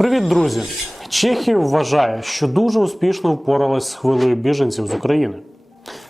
Привіт, друзі! Чехія вважає, що дуже успішно впоралась з хвилею біженців з України.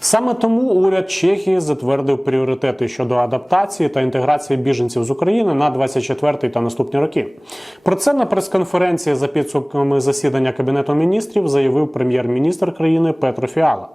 Саме тому уряд Чехії затвердив пріоритети щодо адаптації та інтеграції біженців з України на 24 та наступні роки. Про це на прес-конференції за підсумками засідання Кабінету міністрів заявив прем'єр-міністр країни Петро Фіала.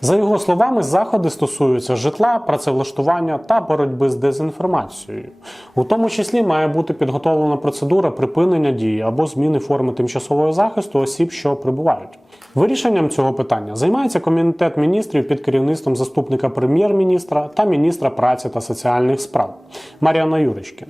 За його словами, заходи стосуються житла, працевлаштування та боротьби з дезінформацією. У тому числі має бути підготовлена процедура припинення дії або зміни форми тимчасового захисту осіб, що прибувають. Вирішенням цього питання займається комітет міністрів під керівництвом заступника прем'єр-міністра та міністра праці та соціальних справ Маріана Юричкін.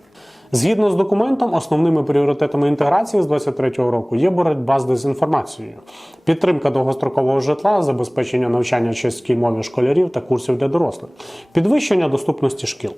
Згідно з документом, основними пріоритетами інтеграції з 2023 року є боротьба з дезінформацією, підтримка довгострокового житла, забезпечення навчання чеській мові школярів та курсів для дорослих, підвищення доступності шкіл,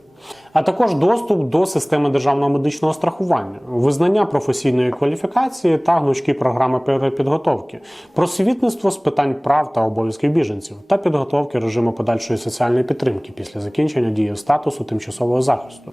а також доступ до системи державного медичного страхування, визнання професійної кваліфікації та гнучкі програми перепідготовки, просвітництво з питань прав та обов'язків біженців та підготовки режиму подальшої соціальної підтримки після закінчення дії статусу тимчасового захисту.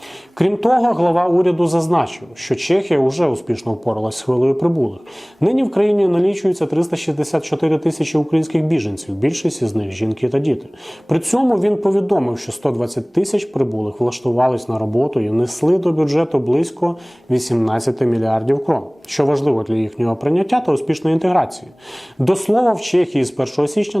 Крім того, глава уряду зазначив, що Чехія вже успішно впоралась з хвилею прибулих. Нині в країні налічується 364 тисячі українських біженців, більшість із них жінки та діти. При цьому він повідомив, що 120 тисяч прибулих влаштувались на роботу і внесли до бюджету близько 18 мільярдів крон, що важливо для їхнього прийняття та успішної інтеграції. До слова, в Чехії з 1 січня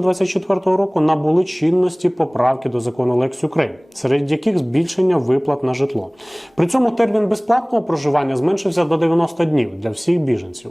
2024 року набули чинності поправки до закону Lex Ukraine, серед яких збільшення виплат на житло. При цьому термін безплатного проживання зменшився до 90 днів для всіх біженців.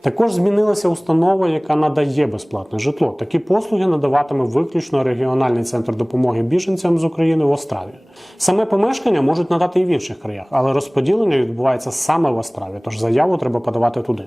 Також змінилася установа, яка надає безплатне житло. Такі послуги надаватиме виключно регіональний центр допомоги біженцям з України в Остраві. Саме помешкання можуть надати і в інших краях, але розподілення відбувається саме в Остраві, тож заяву треба подавати туди.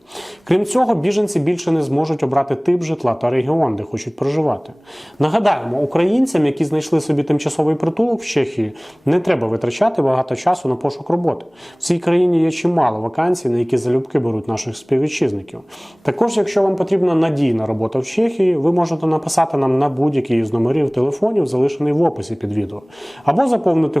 Крім цього, біженці більше не зможуть обрати тип житла та регіон, де хочуть проживати. Нагадаємо, українцям, які знайшли собі тимчасовий притулок в Чехії, не треба витрачати багато часу на пошук роботи. В цій країні є чимало вакансій, на які залюбки беруть наших співвітчизників. Також, якщо вам потрібна надійна робота в Чехії, ви можете написати нам на будь-який із номерів телефонів, залишений в описі під відео, або заповнити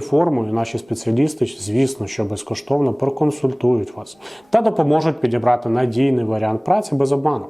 форму, і наші спеціалісти, звісно, що безкоштовно проконсультують вас та допоможуть підібрати надійний варіант праці без обману.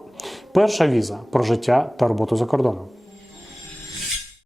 Перша віза про життя та роботу за кордоном.